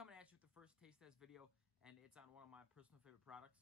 coming at you with the first taste test video, and it's on one of my personal favorite products.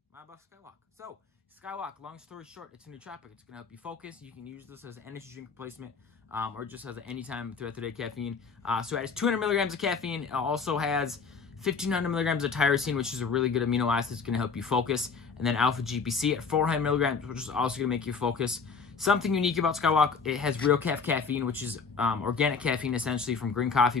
Myoblox Skywalk. So, Skywalk, long story short, it's a nootropic. It's going to help you focus. You can use this as an energy drink replacement um, or just as any time throughout the day caffeine. Uh, so, it has 200 milligrams of caffeine. It also has 1500 milligrams of tyrosine, which is a really good amino acid. It's going to help you focus. And then alpha GPC at 400 milligrams, which is also going to make you focus. Something unique about Skywalk, it has real calf caffeine, which is um, organic caffeine essentially from green coffee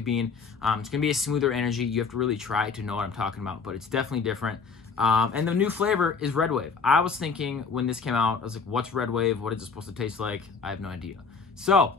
bean. Um, it's going to be a smoother energy. You have to really try to know what I'm talking about, but it's definitely different. Um, and the new flavor is Red Wave. I was thinking when this came out, I was like, what's Red Wave? What is it supposed to taste like? I have no idea. So,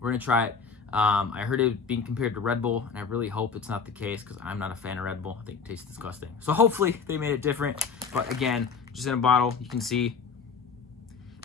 we're going to try it. Um, I heard it being compared to Red Bull, and I really hope it's not the case because I'm not a fan of Red Bull. I think it tastes disgusting. So hopefully they made it different. But again, just in a bottle, you can see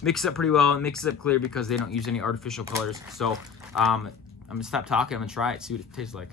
mix up pretty well. It mixes up clear because they don't use any artificial colors. So um, I'm gonna stop talking. I'm gonna try it, see what it tastes like.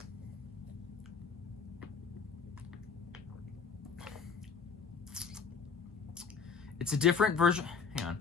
It's a different version. Hang on.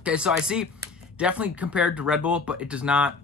Okay, so I see definitely compared to Red Bull, but it does not.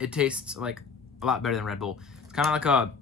It tastes like a lot better than Red Bull. It's kind of like a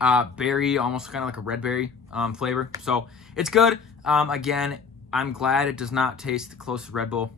uh, berry, almost kind of like a red berry um, flavor. So it's good. Um, again, I'm glad it does not taste close to Red Bull.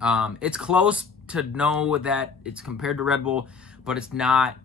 Um, it's close to know that it's compared to Red Bull, but it's not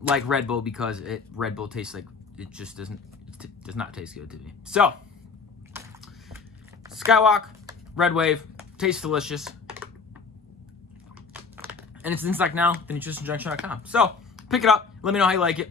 like Red Bull because it Red Bull tastes like it just doesn't it does not taste good to me. So Skywalk, Red Wave, tastes delicious. And it's in stock now, the thenutritionjunction.com. So pick it up. Let me know how you like it.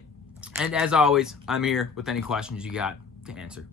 And as always, I'm here with any questions you got to answer.